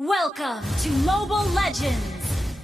Welcome to Mobile Legends!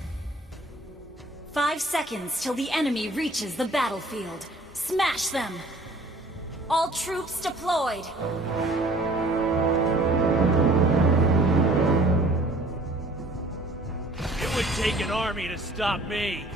Five seconds till the enemy reaches the battlefield. Smash them! All troops deployed! It would take an army to stop me.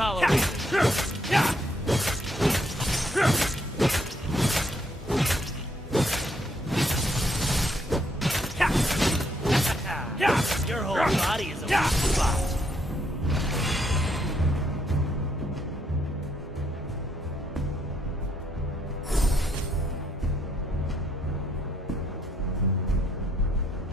Not. Your whole body is a weak spot.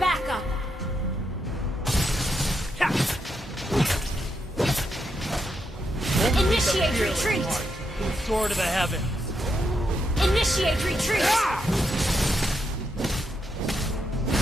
Backup! Initiate retreat! Sword of the heavens. Initiate retreat!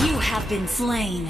You have been slain.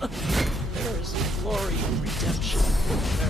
There is glory in redemption.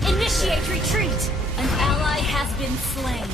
Initiate retreat! An ally has been slain.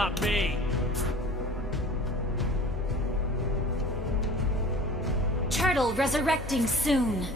Stop me. Turtle resurrecting soon.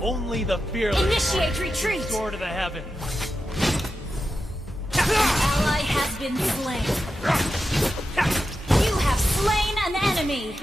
Only the fearless Initiate retreat! sword of the heavens. Ally has been slain. You have slain an enemy.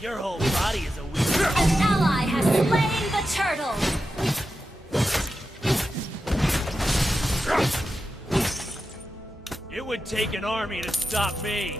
Your whole body is a weak. An ally has slain the turtle. Take an army to stop me.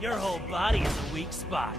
Your whole body is a weak spot.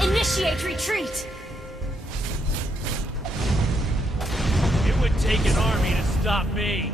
Initiate retreat. It would take an army to stop me.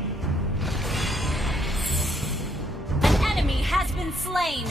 An enemy has been slain.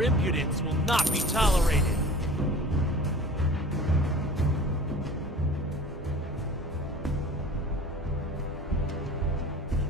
Your impudence will not be tolerated.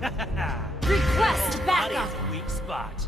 Request Body backup. is weak spot.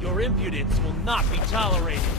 Your impudence will not be tolerated.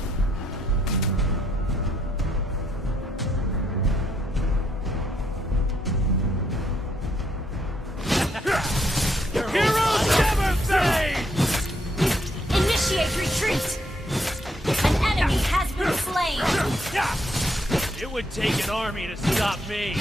Would take an army to stop me.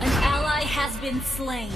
An ally has been slain.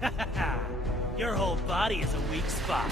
Your whole body is a weak spot.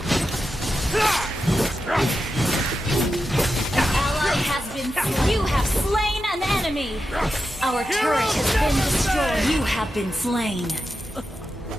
An ally has been slain. You have slain an enemy. Our turret has been destroyed. You have been slain.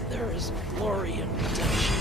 There is glory in redemption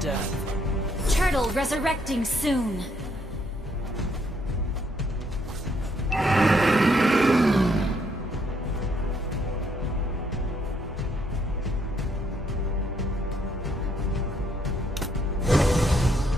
death. Turtle resurrecting soon.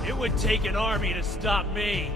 It would take an army to stop me.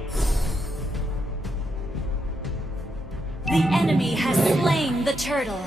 The enemy has slain the turtle.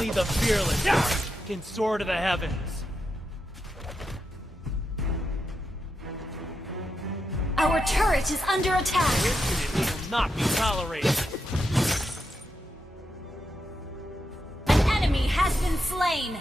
Only the fearless can soar to the heavens. Our turret is under attack. It will not be tolerated. An enemy has been slain.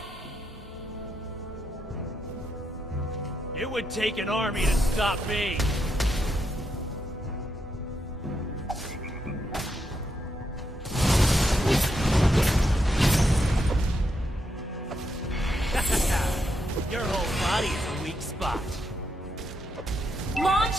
It would take an army to stop me.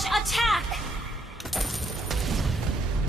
Launch attack.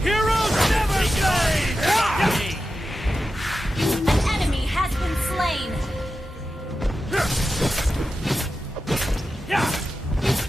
Heroes never me! An enemy has been slain.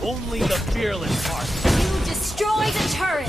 Only the fearless heart. You destroyed a turret.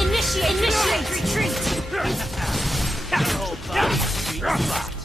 Initiate, initiate retreat. Your whole body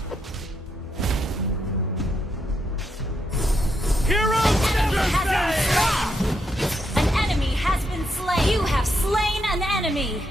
Heroes never Has been fade! slain. An enemy has been slain. You have slain an enemy.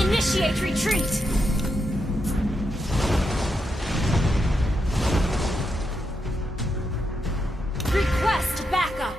Initiate retreat. Request backup.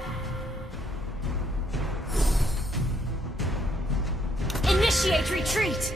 Initiate retreat.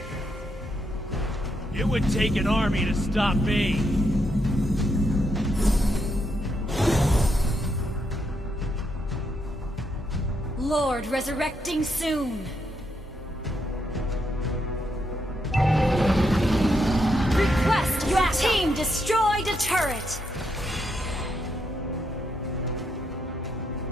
It would take an army to stop me. Lord resurrecting soon. Request your team destroyed a turret.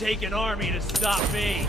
Take an army to stop me.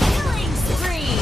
Killing spree.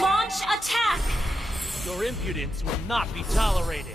Launch attack. Your impudence will not be tolerated.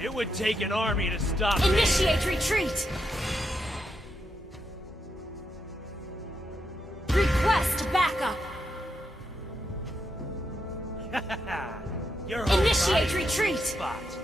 It would take an army to stop me. Initiate retreat. Spot.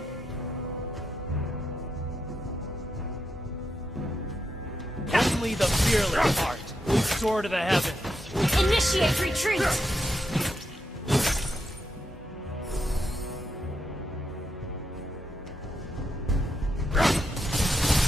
Only the fearless heart will soar to the heavens. Initiate retreat.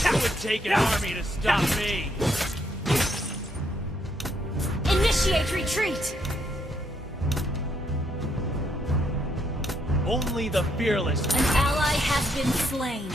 It would take an army to stop me. Initiate retreat. Only the fearless. An ally has been slain.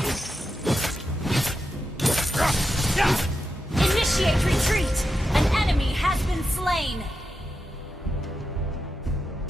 Initiate retreat. An enemy has been slain.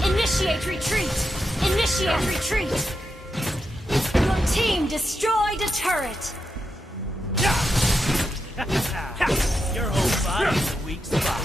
Initiate retreat. Initiate retreat. Your team destroyed a turret. Your whole body is a weak spot.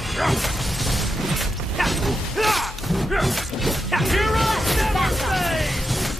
Fade!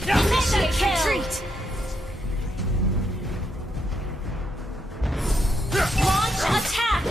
Initiate retreat. Launch attack.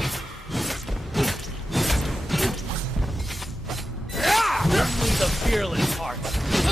Only the fearless heart.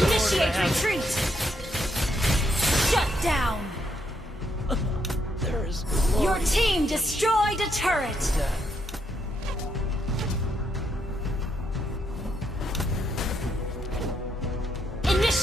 Initiate retreat. Shut down. There is Your team destroyed a turret.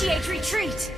Initiate retreat.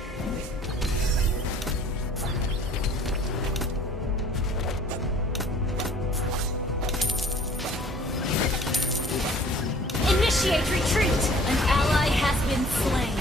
Initiate retreat. An ally has been slain.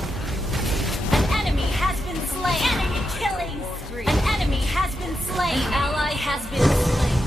An enemy has been slain. Enemy killing spree. An enemy has been slain. An ally has been slain.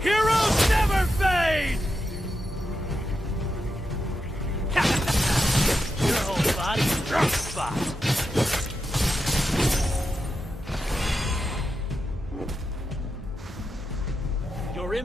Heroes never fade!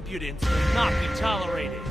Impudence will not be tolerated.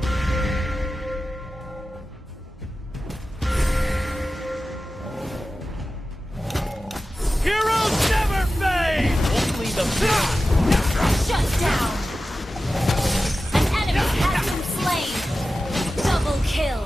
Heroes never fade! Only the best. Shut down! An enemy has been slain! Double kill!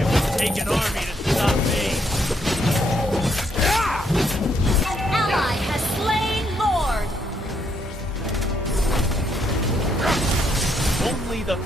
It would take an army Only the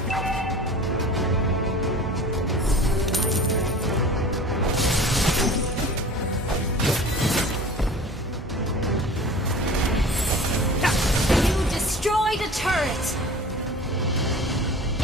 You destroyed a turret!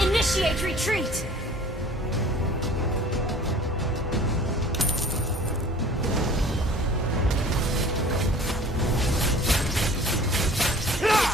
Initiate retreat!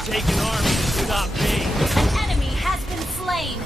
Take an army to stop me. Slain!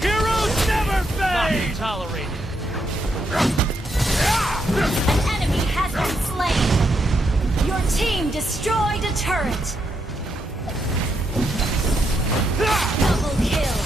Heroes never fade! Not tolerated. An enemy has been slain! Your team destroyed a turret! Double kill!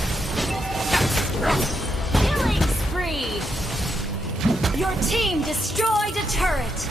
Your team destroyed a turret!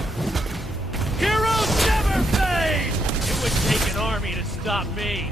Heroes never fade! It would take an army to stop me.